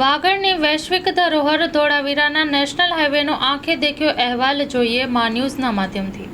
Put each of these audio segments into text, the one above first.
વાગડની વૈશ્વિક ધરોહર ધોળાવીરાના નેશનલ હાઈવેનો આંખે દેખ્યો અહેવાલ જોઈએ મા ન્યૂઝના માધ્યમથી.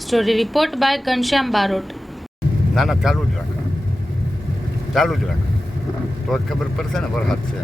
Story report by Ghanshyam Barot. ના ના, ચાલુ જ રાખ. ચાલુ જ રાખ. તો જ ખબર પડશે ને વરસાદ છે.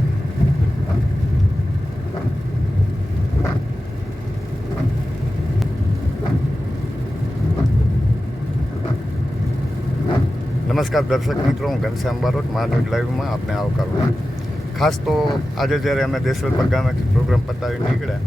નમસ્કાર દર્શક મિત્રો, હું ઘનશ્યામ બારોટ. મહાદેવ લાઈવમાં આપને આવકારું ખાસ તો આજે જ્યારે અમે દેસલપર ગામેથી પ્રોગ્રામ પતાવી નીકળ્યા,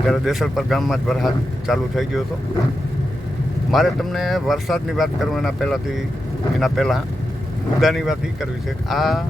ત્યારે દેસલપર ગામમાં જ વરસાદ ચાલુ થઈ ગયો હતો. મારે તમને વરસાદની વાત કરું એના પહેલાંથી, એના પહેલાં મુદ્દાની વાત એ કરવી છે આ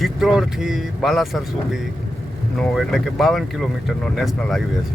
ચિત્રોડથી બાલાસર સુધીનો એટલે કે બાવન કિલોમીટરનો નેશનલ હાઈવે છે.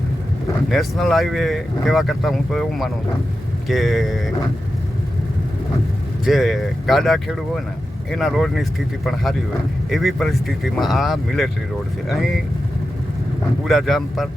નેશનલ હાઈવે કહેવા કરતાં હું તો એવું માનું છું કે જે ગાડા ખેડૂત હોય ને એના રોડની સ્થિતિ પણ સારી હોય, એવી પરિસ્થિતિમાં આ મિલિટરી રોડ છે. અહીં પૂરા જામ પર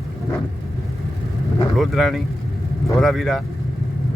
લોદરાણી ધોરાવીરા,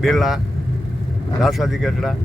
બેલા રાસાદી ગઢડા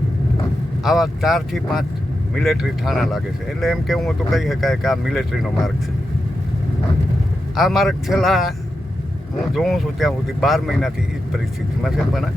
આવા ચારથી પાંચ મિલિટરી થાણા લાગે છે. એટલે એમ કેવું તો કહી શકાય કે આ મિલિટરીનો માર્ગ છે. આ માર્ગ છેલ્લા હું જોઉં છું ત્યાં સુધી બાર મહિનાથી એ જ પરિસ્થિતિમાં છે. પણ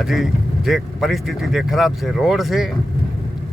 હજી જે પરિસ્થિતિ જે ખરાબ છે, રોડ છે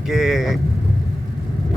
કે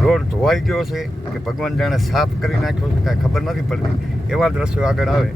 રોડ ધોવાઈ ગયો છે કે ભગવાન જાણે સાફ કરી નાખ્યો છે, કાંઈ ખબર નથી પડતી. એવા દ્રશ્યો આગળ આવે.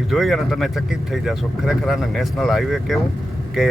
એ જોઈ અને તમે ચકિત થઈ જશો. ખરેખર આને નેશનલ હાઈવે કેવું કે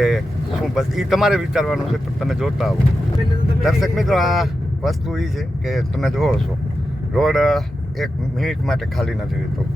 શું બસ એ તમારે વિચારવાનું છે, પણ તમે જોતા આવો. દર્શક મિત્રો, આ વસ્તુ એ છે કે તમે જોવો છો, રોડ એક મિનિટ માટે ખાલી નથી રહેતો.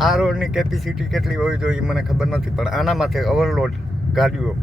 આ રોડની કેપેસિટી કેટલી હોવી જોઈએ મને ખબર નથી, પણ આનામાંથી ઓવરલોડ ગાડીઓ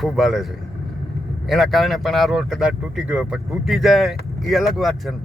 ખૂબ હાલે છે. એના કારણે પણ આ રોડ કદાચ તૂટી ગયો પણ તૂટી જાય એ અલગ વાત છે ને.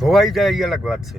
ધોવાઈ જાય એ અલગ વાત છે.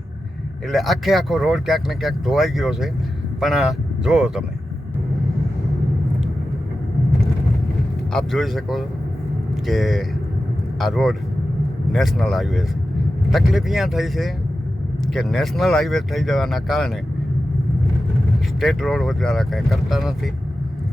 એટલે આખે આખો રોડ ક્યાંક ને ક્યાંક ધોવાઈ ગયો છે. પણ આ જુઓ તમે. આપ જોઈ શકો કે આ રોડ નેશનલ હાઈવે છે. તકલીફ અહીંયા થઈ છે કે નેશનલ હાઈવે થઈ જવાના કારણે સ્ટેટ રોડ દ્વારા કંઈ કરતા નથી.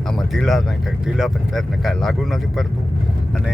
આમાં જિલ્લા કંઈ જિલ્લા પંચાયતને કાંઈ લાગુ નથી પડતું. અને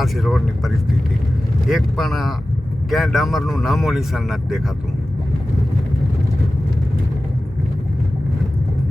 આસી રોડની પરિસ્થિતિ. એક પણ ક્યાંય ડામરનું નામો નિશાન નથી દેખાતું.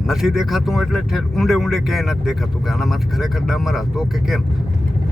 નથી દેખાતું એટલે ઊંડે ઊંડે ક્યાંય નથી દેખાતું કે આનામાંથી ખરેખર ડામર હતો કે કેમ?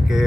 કે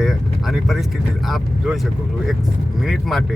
આની પરિસ્થિતિ આપ જોઈ શકો છો. એક મિનિટ માટે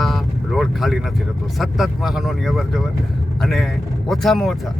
આ રોડ ખાલી નથી રહેતો. સતત વાહનોની અવર જવર અને ઓછામાં ઓછા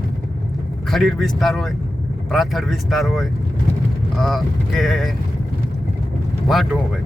ખડીર વિસ્તાર હોય પ્રાથડ વિસ્તાર હોય કે વાંઢો હોય.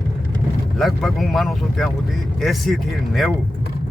લગભગ હું માનું છું ત્યાં સુધી એંસીથી નેવું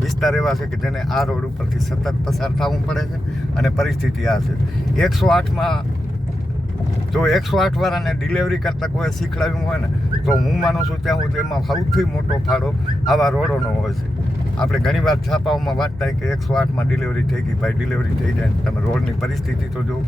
વિસ્તાર એવા છે કે જેને આ રોડ ઉપરથી સતત પસાર થવું પડે છે અને પરિસ્થિતિ આ છે. એકસો આઠમાં જો એકસો આઠ વાળાને ડિલિવરી કરતાં કોઈ શીખડાવ્યું હોય ને, તો હું માનું છું ત્યાં સુધી એમાં સૌથી મોટો ફાળો આવા રોડોનો હોય છે. આપણે ઘણી વાર છાપાઓમાં વાંચતા કે એકસો આઠમાં ડિલિવરી થઈ ગઈ, ભાઈ ડિલિવરી થઈ જાય તમે રોડની પરિસ્થિતિ તો જો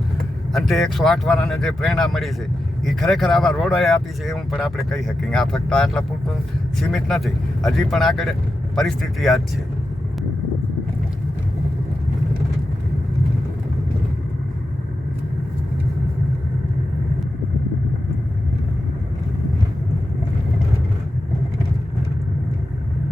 અંતે એકસો આઠ વાળાને જે પ્રેરણા મળી છે એ ખરેખર આવા રોડોએ આપી છે એવું પણ આપણે કહી શકીએ આ ફક્ત આટલા પૂરતું સીમિત નથી, હજી પણ આગળ પરિસ્થિતિ આ જ છે.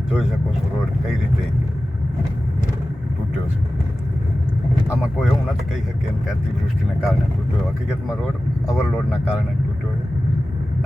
જોઈ શકો છો રોડ કઈ રીતે તૂટ્યો છે આમાં કોઈ એવું નથી કહી શકીએ એમ કે અતિવૃષ્ટિને કારણે તૂટ્યો હકીકતમાં રોડ ઓવરલોડના કારણે તૂટ્યો હોય.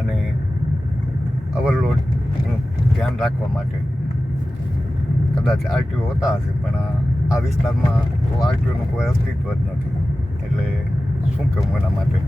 અને ઓવરલોડનું ધ્યાન રાખવા માટે કદાચ આરટીઓ હોતા હશે, પણ આ વિસ્તારમાં તો આરટીઓનું કોઈ અસ્તિત્વ જ નથી. એટલે શું કહેવું એના માટે?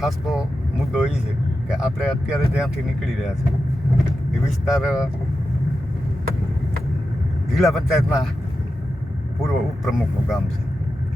ખાસ તો મુદ્દો એ છે કે આપણે અત્યારે જ્યાંથી નીકળી રહ્યા છે એ વિસ્તાર જિલ્લા પંચાયતના પૂર્વ ઉપપ્રમુખનું ગામ છે.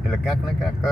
એટલે ક્યાંક ને ક્યાંક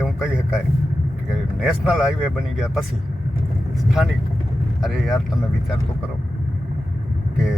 એવું કહી શકાય કે નેશનલ હાઈવે બની ગયા પછી સ્થાનિક. અરે યાર, તમે વિચાર તો કરો કે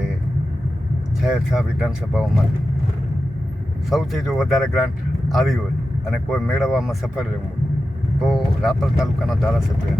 છ છ વિધાનસભાઓમાંથી સૌથી જો વધારે ગ્રાન્ટ આવી હોય અને કોઈ મેળવવામાં સફળ રહેવું તો રાપર તાલુકાના ધારાસભ્ય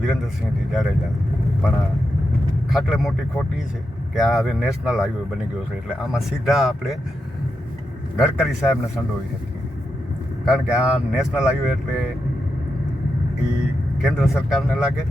વિરેન્દ્રસિંહજી જાડેજા. પણ ખાટલે મોટી ખોટી છે કે આ હવે નેશનલ હાઈવે બની ગયો છે, એટલે આમાં સીધા આપણે ગડકરી સાહેબને સંડોવી શકીએ કારણ કે આ નેશનલ હાઈવે એટલે એ કેન્દ્ર સરકારને લાગે.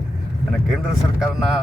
અને કેન્દ્ર સરકારના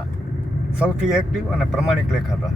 સૌથી એક્ટિવ અને પ્રમાણિક લેખાતા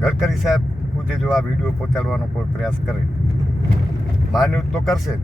ગડકરી સાહેબ સુધી જો આ વીડિયો પહોંચાડવાનો કોઈ પ્રયાસ કરે માન્યું તો કરશે.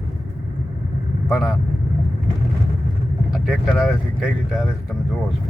પણ આ ટ્રેક્ટર આવે છે, કઈ રીતે આવે છે, તમે જુઓ છો.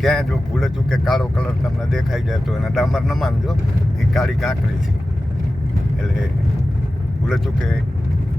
ક્યાંય જો ભૂલે ચૂકે કાળો કલર તમને દેખાઈ જાય તો એને ડામર ન માનજો એ કાળી કાંકરી છે. એટલે ભૂલે ચૂકે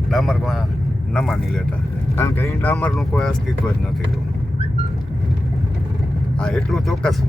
ડામરમાં ન માની લેતા. કારણ કે અહીં ડામરનું કોઈ અસ્તિત્વ જ નથી તો હા એટલું ચોક્કસ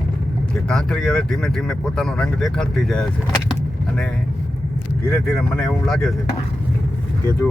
કે કાંકરી હવે ધીમે ધીમે પોતાનો રંગ દેખાડતી જાય છે. અને ધીરે ધીરે મને એવું લાગે છે કે જો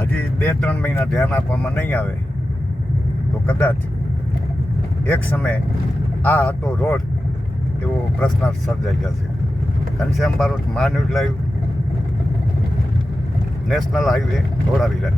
હજી બે ત્રણ મહિના ધ્યાન આપવામાં નહીં આવે, તો કદાચ એક સમયે આ હતો રોડ એવો પ્રશ્ન સર્જાઈ જશે ઘનશ્યામ બારોટ મહાન્યુઝ લાઈવ, નેશનલ હાઈવે, ધોળાવીરા.